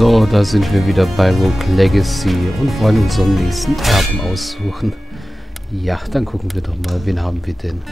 So, da sind wir wieder bei Rogue Legacy und wollen unseren nächsten Erben aussuchen. Ja, dann gucken wir doch mal, wen haben wir denn?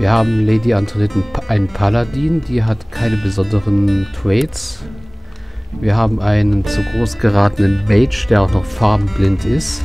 Wir haben Lady Antoinette einen Paladin, die hat keine besonderen Trades. Wir haben einen zu groß geratenen Mage, der auch noch farbenblind ist.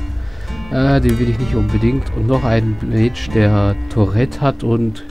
Äh, den will ich nicht unbedingt. Und noch einen Mage, der Tourette hat und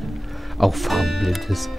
auch farbenblind ist.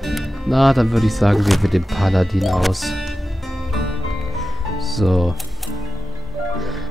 Na, dann würde ich sagen, wählen wir den Paladin aus. So.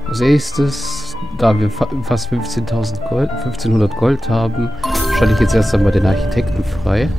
Als erstes, da wir fa fast 15.000 Gold, 1500 Gold haben, schalte ich jetzt erst einmal den Architekten frei.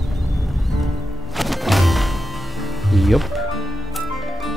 Jupp.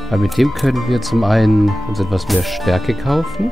Weil mit dem können wir zum einen uns etwas mehr Stärke kaufen.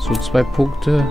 So zwei Punkte.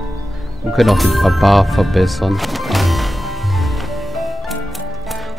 Und können auch den Barbar verbessern.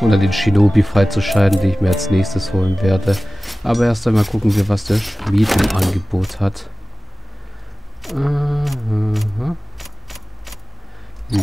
Und dann den Shinobi freizuschalten, den ich mir als nächstes holen werde. Aber erst einmal gucken wir, was der Schmied im Angebot hat.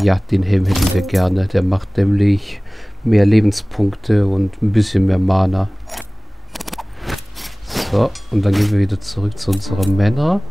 Ja, den Helm hätten wir gerne. Der macht nämlich mehr Lebenspunkte und ein bisschen mehr Mana. So, und dann gehen wir wieder zurück zu unseren Männern.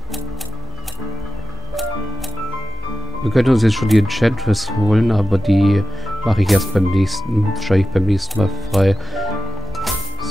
Wir könnten uns jetzt schon die Enchantress holen, aber die mache ich erst beim nächsten, wahrscheinlich beim nächsten Mal frei.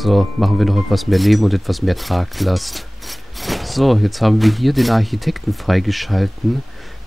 So, machen wir noch etwas mehr Leben und etwas mehr Traglast. So, jetzt haben wir hier den Architekten freigeschalten.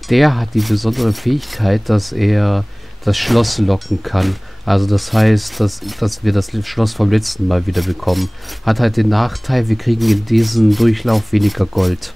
Der hat die besondere Fähigkeit, dass er das Schloss locken kann. Also das heißt, dass, dass wir das Schloss vom letzten Mal wieder bekommen. Hat halt den Nachteil, wir kriegen in diesem Durchlauf weniger Gold.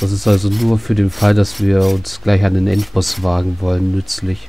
Das ist also nur für den Fall, dass wir uns gleich an den Endboss wagen wollen, nützlich.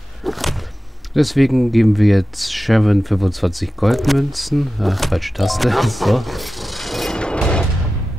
Deswegen geben wir jetzt Sharon 25 Goldmünzen. Ah, falsche Taste. So.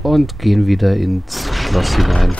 Und gehen wieder ins Schloss hinein.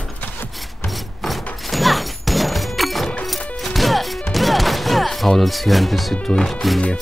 Hauen uns hier ein bisschen durch die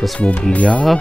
das Mobiliar.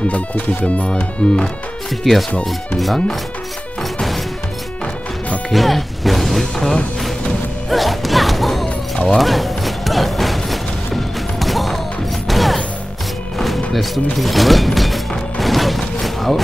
Und dann gucken wir mal. Hm, ich gehe erstmal unten lang. Okay, hier runter. Aua. Lässt du mich in Ruhe? Au.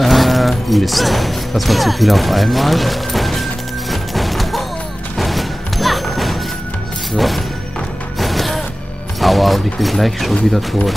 Äh, Mist. Das war zu viel auf einmal. So. Aua, und ich bin gleich schon wieder tot.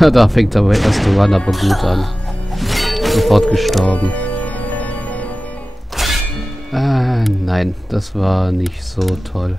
da fängt aber erste Run aber gut an. Sofort gestorben. Äh, nein, das war nicht so toll.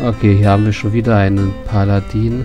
Okay, hier haben wir schon wieder einen Paladin.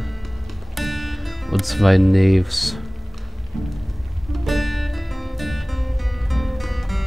Und zwei Knaves.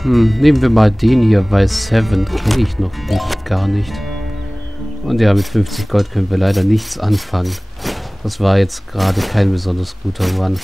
Hm, nehmen wir mal den hier, weil Seven kenne ich noch nicht, gar nicht. Und ja, mit 50 Gold können wir leider nichts anfangen. Das war jetzt gerade kein besonders guter Run.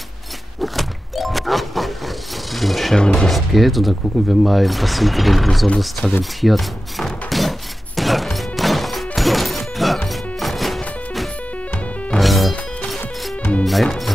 Wir Sharon das Geld und dann gucken wir mal, was sind wir denn besonders talentiert.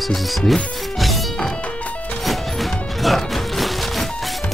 Das ist es nicht.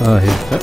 Ah, Hilfe.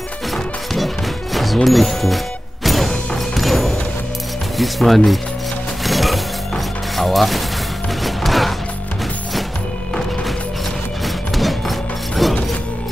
So nicht, du. Diesmal nicht. Aua.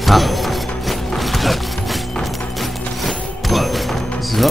Ah. So.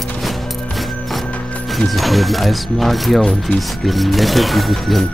Diese blöden Eismagier und die Skelette, die mit ihren...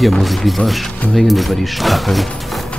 Hier muss ich lieber springen über die Stacheln.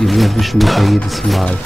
Die erwischen mich ja jedes Mal.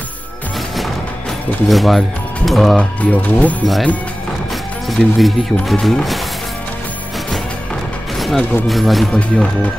Gucken wir mal äh, hier hoch. Nein. Zu dem will ich nicht unbedingt. Na, gucken wir mal lieber hier hoch.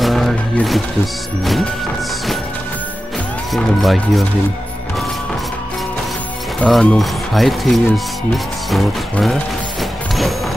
Äh, hier gibt es nichts. Gehen wir mal hier hin. Ah, no fighting ist nicht so toll.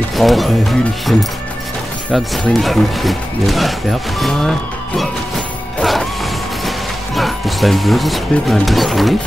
Ich brauche Hühnchen. Ganz dringend Hühnchen. Ihr sterbt mal. Ist ein böses Bild? Nein, bist du nicht.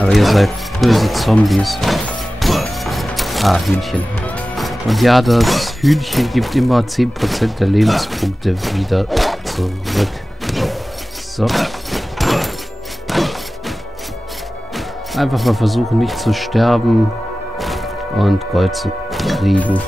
Aber ihr seid böse Zombies. Ah, Hühnchen. Und ja, das Hühnchen gibt immer 10% der Lebenspunkte wieder zurück. So. Einfach mal versuchen, nicht zu sterben. und Gold zu kriegen.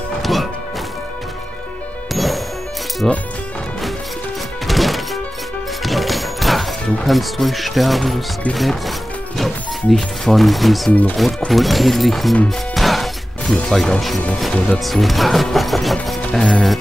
So. Du kannst ruhig sterben, du Skelett. Nicht von diesen Rotkohl-ähnlichen... Jetzt sage ich auch schon Rotkohl dazu. Äh,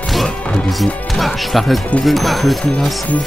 von diesen Stachelkugeln töten lassen.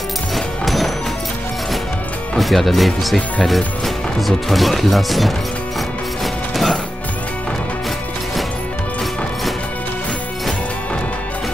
Und ja, der Navy ist echt keine so tolle Klasse.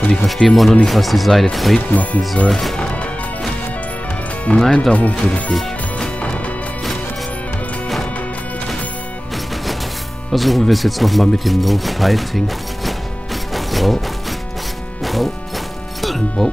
Und ich verstehe immer noch nicht, was die Seite Trade machen soll. Nein, da hoch will ich nicht. Versuchen wir es jetzt nochmal mit dem No Fighting. So. Oh. Oh.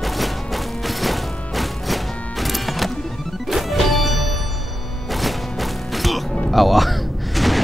Aua.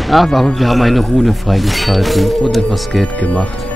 Aber wir haben eine Rune freigeschalten und etwas Geld gemacht.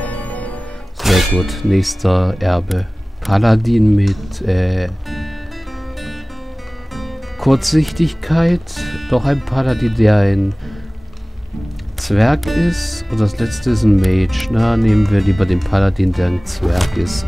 Sehr gut. Nächster Erbe. Paladin mit äh, Kurzsichtigkeit. Doch ein Paladin, der ein Zwerg ist. Und das letzte ist ein Mage. Na, nehmen wir lieber den Paladin, der ein Zwerg ist.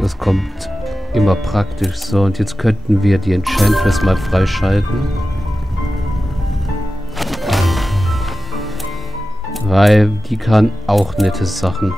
Das kommt immer praktisch so. Und jetzt könnten wir die Enchantress mal freischalten. Weil die kann auch nette Sachen.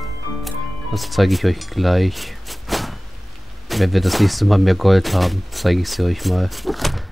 Das zeige ich euch gleich. Wenn wir das nächste Mal mehr Gold haben, zeige ich sie euch mal.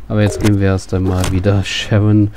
Aber jetzt gehen wir erst einmal wieder Sharon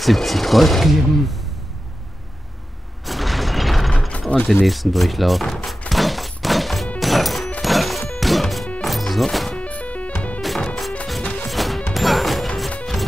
70 Gold geben. Und den nächsten Durchlauf. So.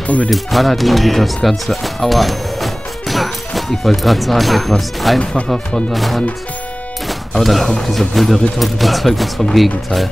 Und mit dem Paladin geht das Ganze... Aua ich wollte gerade sagen, etwas einfacher von der Hand. Aber dann kommt dieser blöde Ritter und überzeugt uns vom Gegenteil.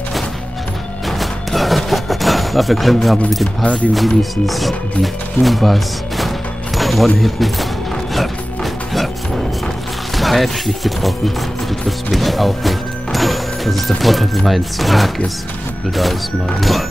Dafür können wir aber mit dem Paladin wenigstens die Doombas one-hitten. Edge nicht getroffen. Du triffst mich auch nicht. Das ist der Vorteil, wenn man ein Zwerg ist. Da ist mal hier.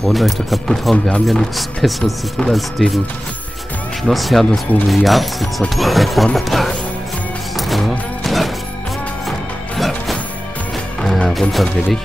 Kronleuchter kaputt hauen. Wir haben ja nichts Besseres zu tun, als den Schlossherrn des Mobiliars zu zertreffern. So. Äh, runter will ich.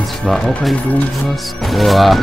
Das war auch ein Doomwas. Boah.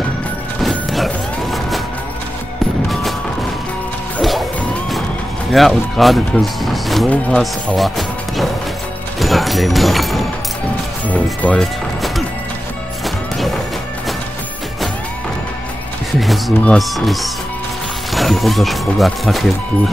Ja, und gerade für sowas... Aua. Der Flame noch. Oh, Gold. sowas ist die Runtersprungattacke gut.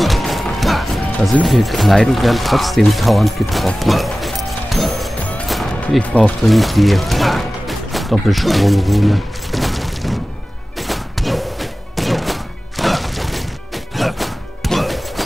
Da sind wir klein und werden trotzdem dauernd getroffen. Ich brauche dringend die Doppelsprungrune.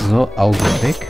So, Auge weg.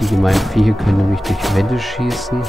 Die gemeinen Viecher können nämlich durch Wände schießen.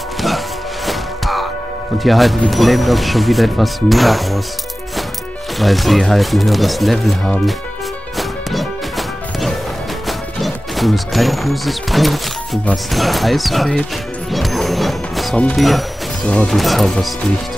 Und hier halten die Flame schon wieder etwas mehr aus weil sie halt ein höheres Level haben. Du bist kein böses Brot. Du warst Ice Mage. Zombie. So, du zauberst nicht.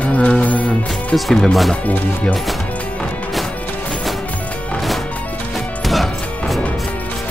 Äh, jetzt gehen wir mal nach oben hier.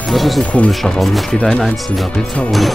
Das ist ein komischer Raum. Hier steht ein einzelner Ritter und...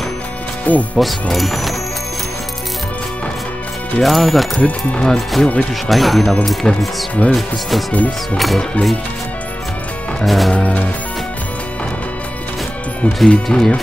Oh, Bossraum. Ja, da könnten wir theoretisch reingehen, aber mit Level 12 ist das noch nicht so wirklich. Äh, gute Idee.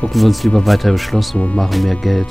Gucken wir uns lieber weiter im Schloss und machen mehr Geld.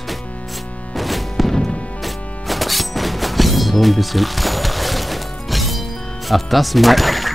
So ein bisschen. Ach, das,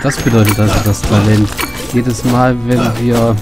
das bedeutet also das Talent. Jedes Mal, wenn wir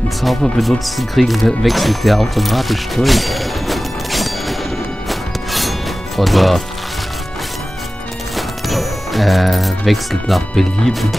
einen Zauber benutzen, kriegen, wechselt der automatisch durch oder äh, wechselt nach Belieben.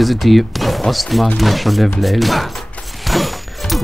Hier sind die Frostmagier schon Level 11.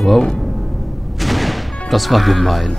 Wow. Das war gemein.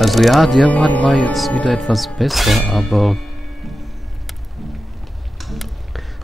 Also ja, der Mann war jetzt wieder etwas besser, aber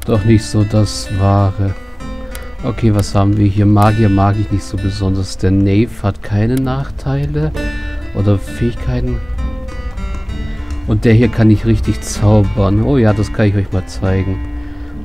doch nicht so das Wahre. Okay, was haben wir hier? Magier mag ich nicht so besonders. Der Knave hat keine Nachteile. Oder Fähigkeiten. Und der hier kann ich richtig zaubern. Oh ja, das kann ich euch mal zeigen.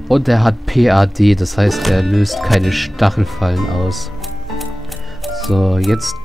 Und er hat PAD, das heißt, er löst keine Stachelfallen aus. So, jetzt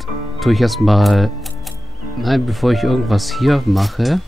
tue ich erstmal... Nein, bevor ich irgendwas hier mache,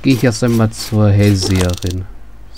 gehe ich erst einmal zur Hellseherin.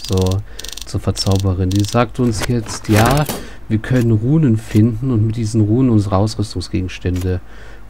So, zur Verzauberin. Die sagt uns jetzt, ja, wir können Runen finden und mit diesen Runen unsere Ausrüstungsgegenstände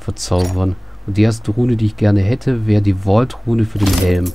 verzaubern. Und die erste Rune, die ich gerne hätte, wäre die Vault-Rune für den Helm.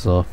So.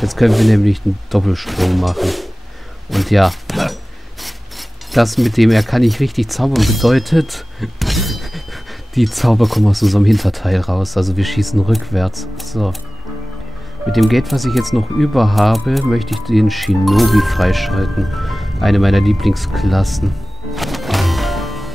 Jetzt können wir nämlich einen Doppelsprung machen. Und ja, das mit dem er kann nicht richtig zaubern bedeutet, die Zauber kommen aus unserem Hinterteil raus. Also wir schießen rückwärts. So. Mit dem Geld, was ich jetzt noch über habe, möchte ich den Shinobi freischalten. Eine meiner Lieblingsklassen.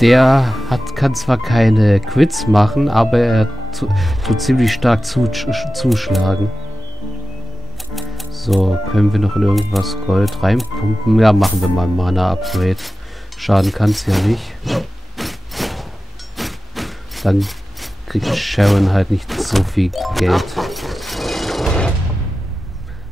Der hat, kann zwar keine Quits machen, aber er tut ziemlich stark zu, zuschlagen. So, können wir noch in irgendwas Gold reinpumpen? Ja, machen wir mal Mana-Upgrade. Schaden kann es ja nicht. Dann kriegt Sharon halt nicht so viel Geld.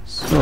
So.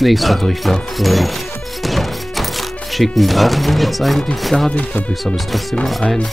Nächster Durchlauf durch. Chicken brauchen wir jetzt eigentlich gar nicht, aber ich sammle es trotzdem mal ein.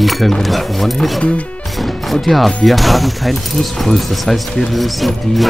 Die können wir noch one-hitten. Und ja, wir haben keinen Fußpuls. Das heißt, wir lösen die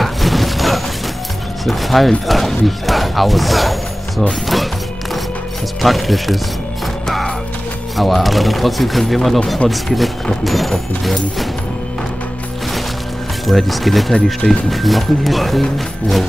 diese Fallen nicht aus. So. Was praktisch ist. Aua, aber dann trotzdem können wir immer noch von Skelettknochen getroffen werden. Woher die Skelette die stähligen Knochen herkriegen? Wow.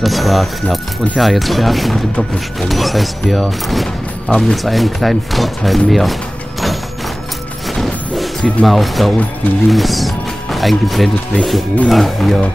Das war knapp. Und ja, jetzt beherrschen wir den Doppelsprung. Das heißt, wir haben jetzt einen kleinen Vorteil mehr. Sieht man auch da unten links eingeblendet, welche Runen wir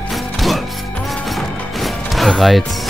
bereits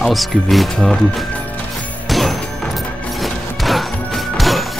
ausgewählt haben.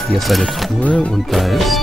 Hier ist eine Truhe und da ist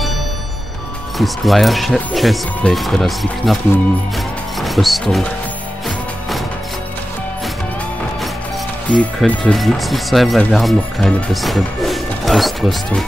die Squire Chestplate drin, das ist die Knappenrüstung. Die könnte nützlich sein, weil wir haben noch keine bessere Brustrüstung.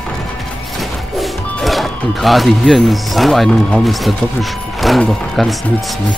Und gerade hier in so einem Raum ist der Doppelsprung doch ganz nützlich.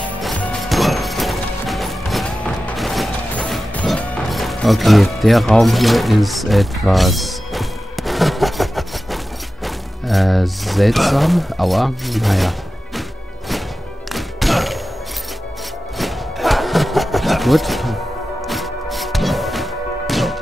Okay, der Raum hier ist etwas äh, seltsam. Aua, naja. Gut.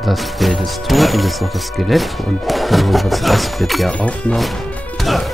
Das Bild ist tot und jetzt noch das Skelett und dann holen wir das Bild ja auch noch.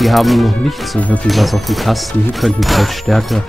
Die haben noch nicht so wirklich was auf dem Kasten. Hier könnten vielleicht stärkere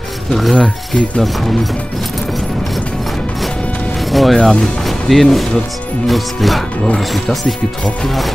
Gegner kommen. Oh ja, mit denen wird's lustig. Wow, dass mich das nicht getroffen hat.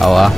Aua.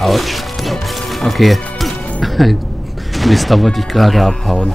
Autsch. Okay. Mist, da wollte ich gerade abhauen.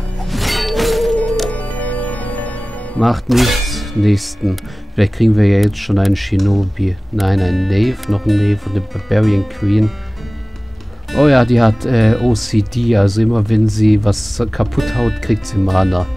Macht nichts. Nächsten. Vielleicht kriegen wir ja jetzt schon einen Shinobi. Nein, ein Knave, noch ein Knave und eine Barbarian Queen. Oh ja, die hat äh, OCD, also immer wenn sie was kaputt haut, kriegt sie Mana.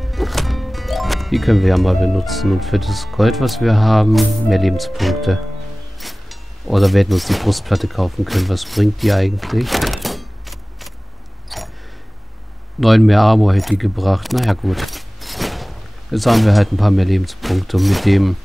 Die können wir ja mal benutzen. Und für das Gold, was wir haben, mehr Lebenspunkte. Oder werden uns die Brustplatte kaufen können. Was bringt die eigentlich? Neun mehr Armor hätte die gebracht. Naja, gut. Jetzt haben wir halt ein paar mehr Lebenspunkte. Und mit dem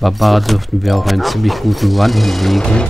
Barbar dürften wir auch einen ziemlich guten Run hinlegen.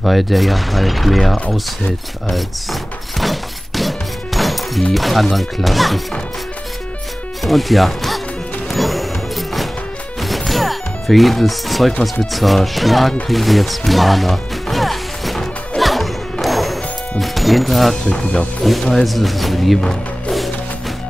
Weil der ja halt mehr aushält als die anderen Klassen. Und ja. Für jedes Zeug, was wir zerschlagen, kriegen wir jetzt Mana. Und den da drücken wir auf die Weise, das ist mir lieber.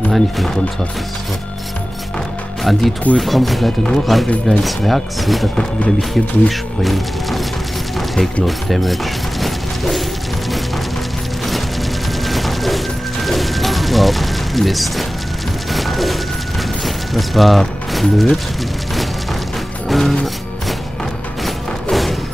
Nein, ich will runter. So. An die Truhe kommen wir leider nur ran, wenn wir ein Zwerg sind. Da könnten wir nämlich hier durchspringen. Take no damage. Wow, Mist. Das war blöd.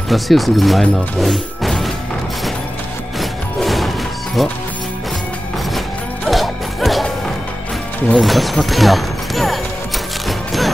Das hier ist ein gemeiner Raum. So. Wow, das war knapp.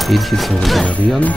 Hähnchen zu regenerieren.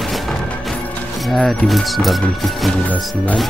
Äh, die Münzen da will ich nicht liegen lassen. Nein.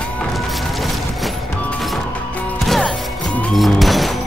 Du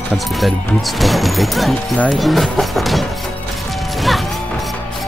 kannst mit deinem Blutstropfen wegbleiben.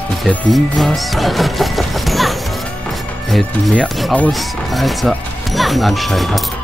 Und der du was hält mehr aus, als er einen Anschein hat.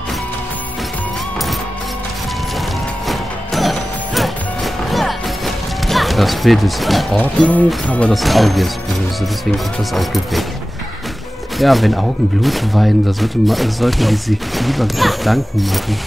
Das Bild ist in Ordnung, aber das Auge ist böse, deswegen kommt das Auge weg. Ja, wenn Augen Blut weinen, da sollte man, sollten die sich lieber Gedanken machen.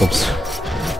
Ups.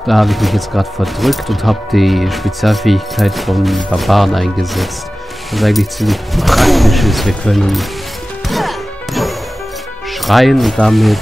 Da habe ich mich jetzt gerade verdrückt und habe die Spezialfähigkeit von Barbaren eingesetzt. Was eigentlich ziemlich praktisch ist. Wir können schreien und damit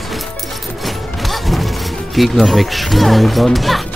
Gegner wegschleudern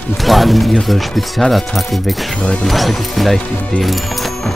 und vor allem ihre Spezialattacke wegschleudern. Das hätte ich vielleicht in dem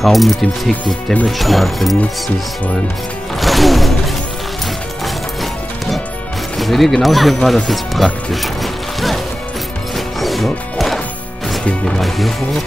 Raum mit dem Techno Damage mal benutzen sollen. Seht ihr, genau hier war das jetzt praktisch. So. Jetzt gehen wir mal hier hoch.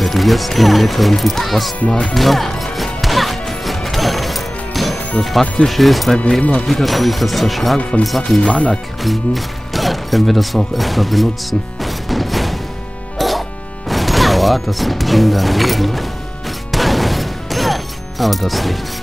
Werden hier Skelette und die Frostmagier. Das Praktische ist, weil wir immer wieder durch das Zerschlagen von Sachen Mana kriegen, können wir das auch öfter benutzen. Aua, das ging daneben. Aber das nicht.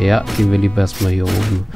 Ja, gehen wir lieber erstmal hier oben.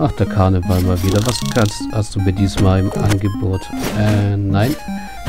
Ach, der Karneval mal wieder. Was kannst, hast du mir diesmal im Angebot? Äh, nein.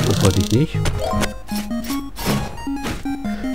Das wollte ich nicht.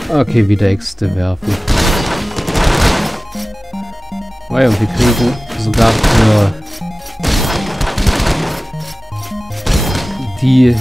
Okay, wieder Äxte werfen. Und wir kriegen sogar für die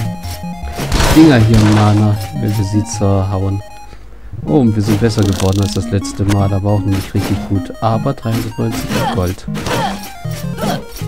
Dinger hier Mana, wenn wir sie zerhauen. Oh, und wir sind besser geworden als das letzte Mal, aber auch nicht richtig gut. Aber 390 Gold.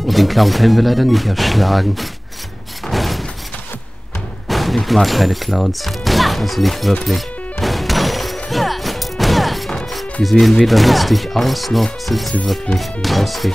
Und den Clown können wir leider nicht erschlagen. Ich mag keine Clowns. Also nicht wirklich. Die sehen weder lustig aus, noch sind sie wirklich lustig.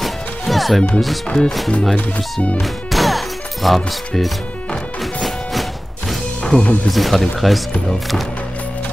Ist du ein böses Bild? Nein, du bist ein braves Bild. Wir sind gerade im Kreis gelaufen.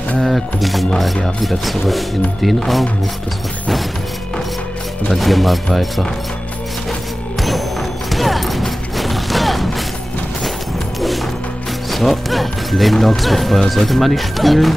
Äh, gucken wir mal, ja, wieder zurück in den Raum. Huch, das war knapp. Und dann hier mal weiter. So, Flame Logs mit Feuer sollte man nicht spielen.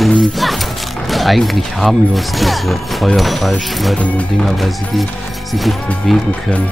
Sind eigentlich harmlos, diese Feuerballschleudernden Dinger, weil sie die sich nicht bewegen können.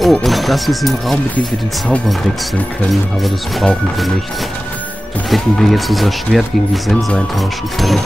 Oh, und das ist ein Raum, mit dem wir den Zauber wechseln können, aber das brauchen wir nicht. Dann hätten wir jetzt unser Schwert gegen die Sense eintauschen können.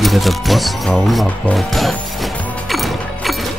Wieder der Bossraum, aber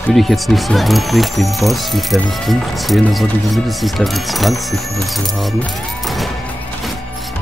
will ich jetzt nicht so wirklich den Boss mit Level 15, da sollten wir mindestens Level 20 oder so haben.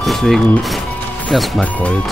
Deswegen erstmal Gold.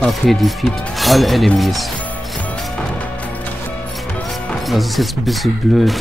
Okay, defeat all enemies. Das ist jetzt ein bisschen blöd.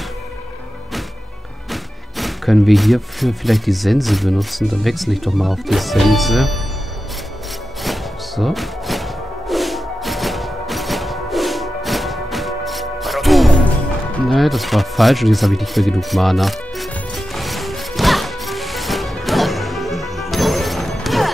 Können wir hierfür vielleicht die Sense benutzen? Dann wechsle ich doch mal auf die Sense. So. Nein, das war falsch und jetzt habe ich nicht mehr genug Mana.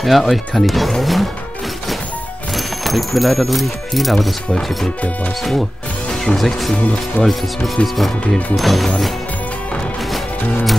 Ja, euch kann ich hauen. Bringt mir leider nur nicht viel, aber das Gold hier bringt mir was. Oh, schon 1600 Gold. Das wird diesmal wirklich ein guter Run. Ah.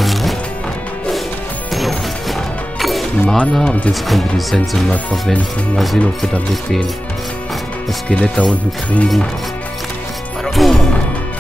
Mana und jetzt können wir die Sense mal verwenden. Mal sehen, ob wir damit den das Skelett da unten kriegen.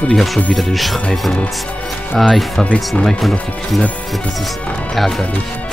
Und ich habe schon wieder den Schrei benutzt. Ah, ich verwechsel manchmal noch die Knöpfe. Das ist ärgerlich.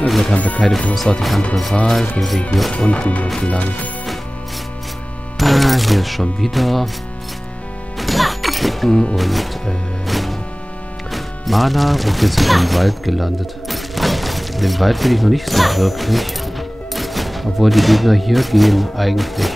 Also haben wir keine großartig andere Wahl. Gehen wir hier unten entlang. Ah, hier ist schon wieder Chicken und äh, Mana und wir sind im Wald gelandet. In dem Wald bin ich noch nicht so wirklich. Obwohl die Gegner hier gehen eigentlich.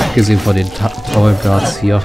Abgesehen von den Ta Tower Guards hier.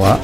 Aua.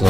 So,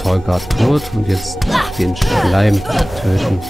Tower Guard tot und jetzt den Schleim töten.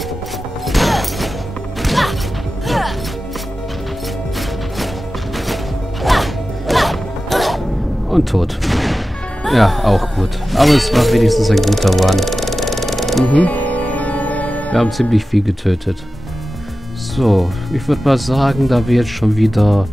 Und tot. Ja, auch gut. Aber es war wenigstens ein guter One. Mhm. Wir haben ziemlich viel getötet. So, ich würde mal sagen, da wir jetzt schon wieder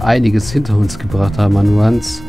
einiges hinter uns gebracht haben an Runs,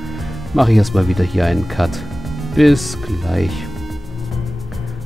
mache ich erstmal wieder hier einen Cut. Bis gleich.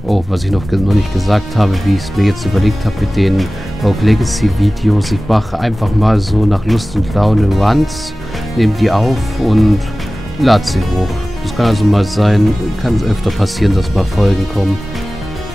Oh, was ich noch, noch nicht gesagt habe, wie ich es mir jetzt überlegt habe mit den Rogue Legacy Videos. Ich mache einfach mal so nach Lust und Laune Runs, nehme die auf und lade sie hoch. Das kann also mal sein, kann öfter passieren, dass mal Folgen kommen.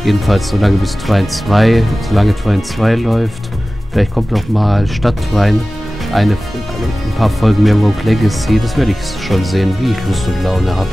Jedenfalls solange bis Twine 2, solange Twine 2 läuft. Vielleicht kommt noch mal statt Twine eine, ein paar Folgen mehr Rogue Legacy. Das werde ich schon sehen, wie ich Lust und Laune habe.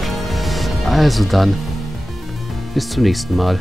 Also dann, bis zum nächsten Mal.